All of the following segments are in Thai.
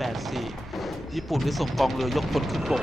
2484 ญี่ปุ่นได้ส่งกองเรือยกพลขึ้นบก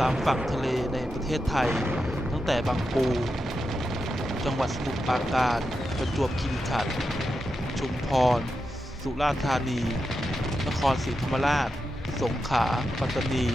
ตามฝั่งทะเลในประเทศไทย ตั้งแต่บางปู จังหวัดสมุทรปราการประจวบคีรีขันธ์ชุมพร สุราษฎร์ธานี นครศรีธรรมราช สงขลาปัตตานี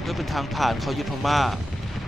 เพื่อเป็นทางผ่านเข้ายุทธพม่า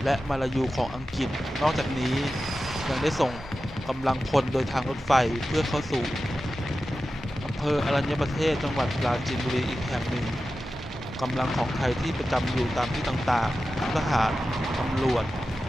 และมาลายูของอังกฤษ นอกจากนี้ยังได้ส่งกำลังพลโดยทางรถไฟเพื่อเข้าสู่ ภออรัญญประเทศจังหวัดปราจีนบุรีอีกแห่งหนึ่งกำลังของไทยที่ประจำอยู่ตามที่ต่างๆทั้งทหารตำรวจ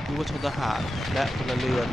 ยุวชนทหารและพลเรือน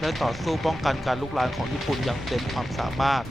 ได้ต่อสู้ป้องกันการลุกลามของญี่ปุ่นอย่างเต็มความสามารถ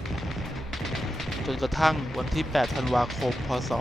จนกระทั่งวันที่ 8 ธันวาคม พศ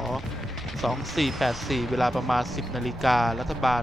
2484 เวลาประมาณ 10 นาฬิการัฐบาล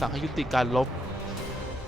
สั่งให้ยุติการรบ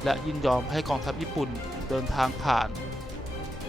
และยินยอมให้กองทัพญี่ปุ่นเดินทางผ่าน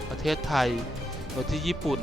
ประเทศไทย โดยที่ญี่ปุ่น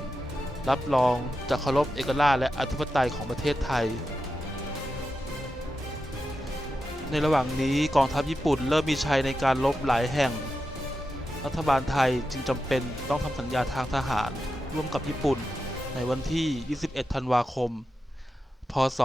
รับรองจะเคารพเอกราชและอธิปไตยของประเทศไทย ในระหว่างนี้กองทัพญี่ปุ่นเริ่มมีชัยในการรบหลายแห่ง รัฐบาลไทยจึงจำเป็นต้องทำสัญญาทางทหารร่วมกับญี่ปุ่นในวันที่ 21 ธันวาคม พศ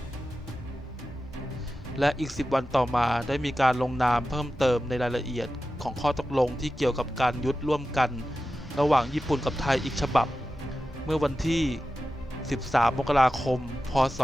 2484 และอีก 10 วันต่อมาได้มีการลงนามเพิ่มเติมในรายละเอียดของข้อตกลงที่เกี่ยวกับการยุดร่วมกัน ระหว่างญี่ปุ่นกับไทยอีกฉบับ เมื่อวันที่ 13 มกราคม พศ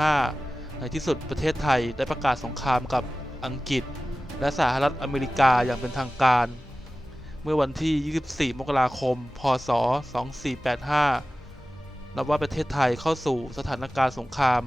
2485 ในที่สุดประเทศไทยได้ประกาศสงครามกับอังกฤษ และสหรัฐอเมริกาอย่างเป็นทางการ เมื่อวันที่ 24 มกราคม พศ 2485 นับว่าประเทศไทยเข้าสู่สถานการณ์สงคราม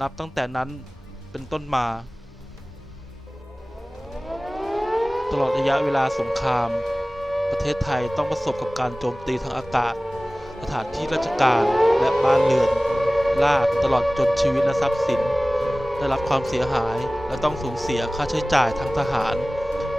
นับตั้งแต่นั้นเป็นต้นมา ตลอดระยะเวลาสงคราม ประเทศไทยต้องประสบกับการโจมตีทางอากาศ สถานที่ราชการและบ้านเรือนล่าตลอดจนชีวิตและทรัพย์สิน ได้รับความเสียหายและต้องสูญเสียค่าใช้จ่ายทางทหาร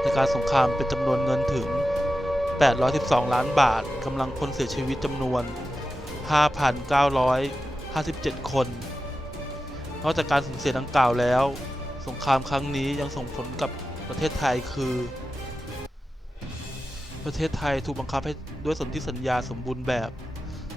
ในการสงครามเป็นจำนวนเงินถึง 812 ล้านบาทกำลังพลเสียชีวิตจำนวน 5,957 คน นอกจากการสูญเสียดังกล่าวแล้ว สงครามครั้งนี้ยังส่งผลกับประเทศไทยคือ ประเทศไทยถูกบังคับให้ด้วยสนธิสัญญาสมบูรณ์แบบ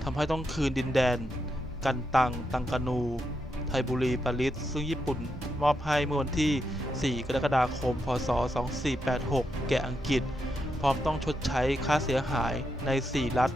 ทำให้ต้องคืนดินแดน กันตัง ตังกานู ไทบุรี ปาริส ซึ่งญี่ปุ่นมอบให้เมื่อวันที่ 4 กรกฎาคม พศ 2486 แก่อังกฤษ พร้อมต้องชดใช้ค่าเสียหายใน 4 รัฐ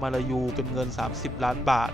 มาลายูเป็นเงิน 30 ล้านบาท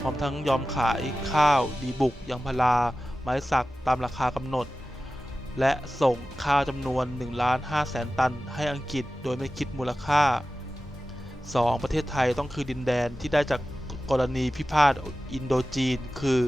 พร้อมทั้งยอมขายข้าว ดีบุกยางพารา ไม้สักตามราคากำหนด และส่งข้าวจำนวน1ล้าน5แสนตันให้อังกฤษโดยไม่คิดมูลค่า 2. ประเทศไทยต้องคือดินแดนที่ได้จากกรณีพิพาทอินโดจีน คือ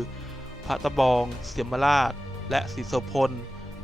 พระตะบอง เสียมราช และศรีโสพล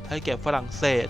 ให้แก่ฝรั่งเศส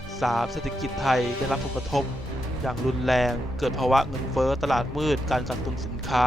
3. เศรษฐกิจไทยได้รับผลกระทบ อย่างรุนแรงเกิดภาวะเงินเฟ้อตลาดมืดการกักตุนสินค้า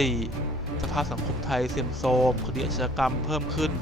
4. สภาพสังคมไทยเสื่อมโทรมคดีอาชญากรรมเพิ่มขึ้น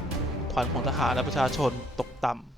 ขวัญของทหารและประชาชนตกต่ำ